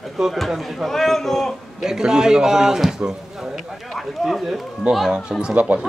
A koľko tam ti chlapcov? Tak Pekná už je tam Ivan. asi 800. A ty ideš? Boha, však už som zaplatil.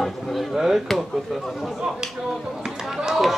Ale koľko to?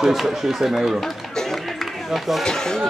60, 61 eur. Na koľko to je?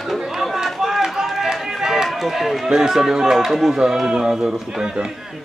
Koľko je? 50 eur autobus a 11 eur stupenka. Ty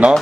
No.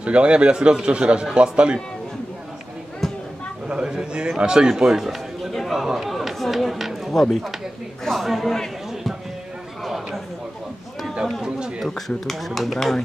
Však ale nevedia si rozdiť, čo včera, že chlastali. A však ich pojí sa. Lobby. Tukšu, tukšu, do brány.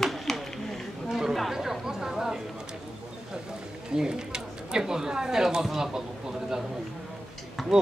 No,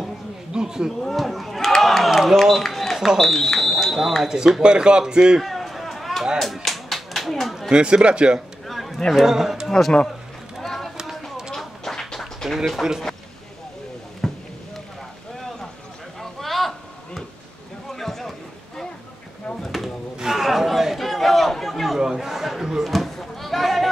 duce. No, máte. Super chlapci. se bratia? Neviem, não.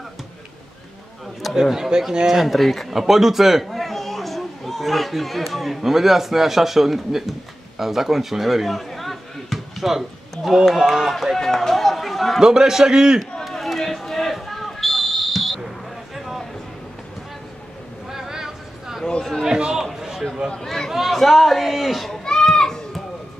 Thank you. Pekne. Centrík. A pôjdúce! No veď jasné, a Šašo, ne, a zakončil, neverím. Však. Boha, pekná. Dobre, Šagy! Záliš!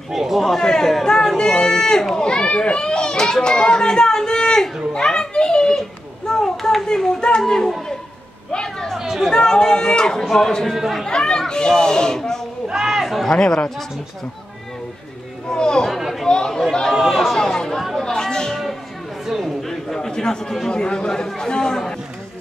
Boha, Peter. Dandy! Come Dandy! Dandy mu, Dandy mu! A nevráti sa.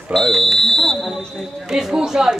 Práve, jo. Vyskúšaj!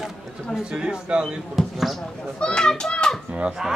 No jasné.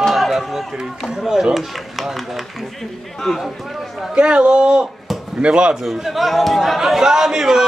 Mandát mokrý. Čo? Mandát mokrý. Kelo! Nevládze už. Sami vo!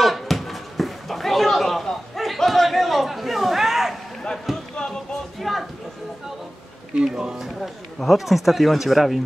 Hopcný statív, on ti vravím.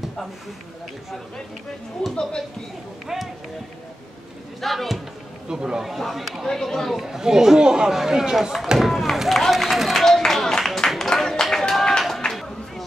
Dobrá. Boha, pičas.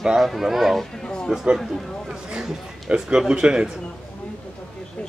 Stále to zavolal. Eskortu. Eskort Lučenec. Je,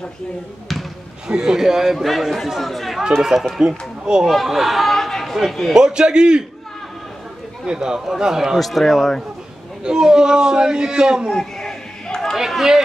bravo, nechci si dať. Čo, dostal fotku? Oho, poď. Pekne. Poď, Šagy! Nedá. Nahrá. Už strieľaj. Boha, nikomu. Pekne.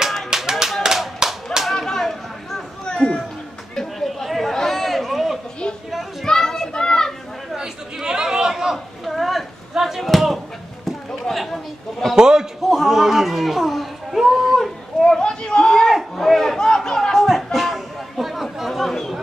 A poď!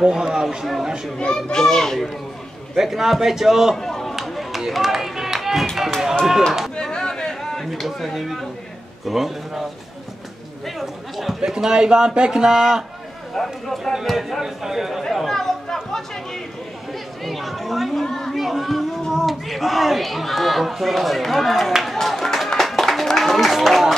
Boha, už im našiel doli. Pekná, Peťo. Nikto sa nevidí. Koho? Pekná, Ivan, pekná.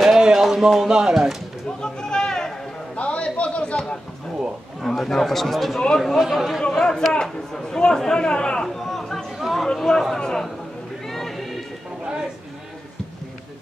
Hey, alemão, naar Number now pass me.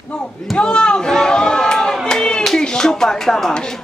No. Ti chupa que tá baixo.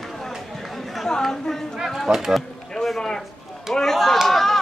Pata. Ele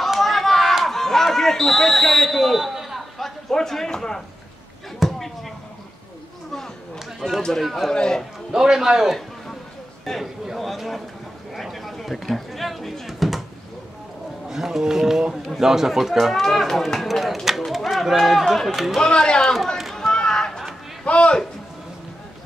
Rák je tu, Peťka je tu! Počuješ ma? Dobre, Majo. Pekne. Ďalšia fotka. Brane, ti to chodí?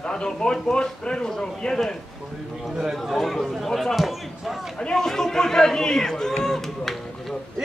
Dado, poď, poď, pred rúžou, jeden. Poď sa ho. A neustupuj pred ním.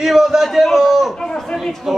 Ivo, za sedmičku.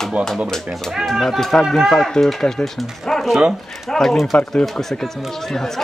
To bola tam dobre, keď netrafil. No, ty fakt infarktujú v každej. Rado. Čo? Fakt infarktujú v kuse, keď som na 16.